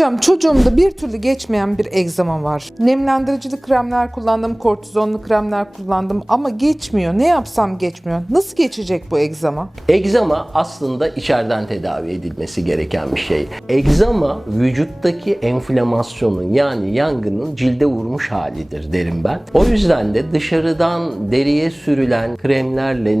Hocam çocuğumda bir türlü geçmeyen bir egzama var. Nemlendiricili kremler kullandım, kortizonlu kremler kullandım ama geçmiyor. Ne yapsam geçmiyor. Nasıl geçecek bu egzama? Egzama aslında içeriden tedavi edilmesi gereken bir şey. Egzama vücuttaki enflamasyonun yani yangının cilde vurmuş halidir derim ben. O yüzden de dışarıdan deriye sürülen kremlerle,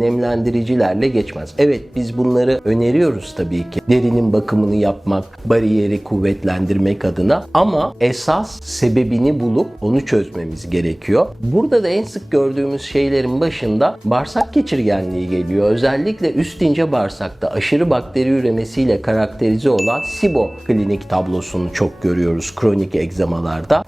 nemlendiricilerle geçmez. Evet biz bunları öneriyoruz tabii ki. Derinin bakımını yapmak, bariyeri kuvvetlendirmek adına ama esas sebebini bulup onu çözmemiz gerekiyor. Burada da en sık gördüğümüz şeylerin başında bağırsak geçirgenliği geliyor. Özellikle üst ince bağırsakta aşırı bakteri üremesiyle karakterize olan SIBO klinik tablosunu çok görüyoruz kronik egzamalarda.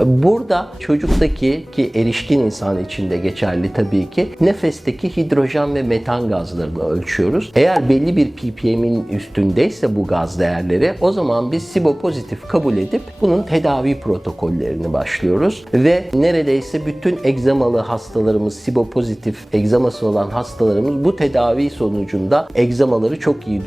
Burada çocuktaki ki erişkin insan için de geçerli tabii ki nefesteki hidrojen ve metan gazlarını ölçüyoruz. Eğer belli bir ppm'in üstündeyse bu gaz değerleri o zaman biz SIBO pozitif kabul edip bunun tedavi protokollerini başlıyoruz ve neredeyse bütün egzamalı hastalarımız SIBO pozitif egzaması olan hastalarımız bu tedavi sonucunda egzamaları çok iyi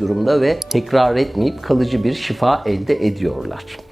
durumda ve tekrar etmeyip kalıcı bir şifa elde ediyorlar.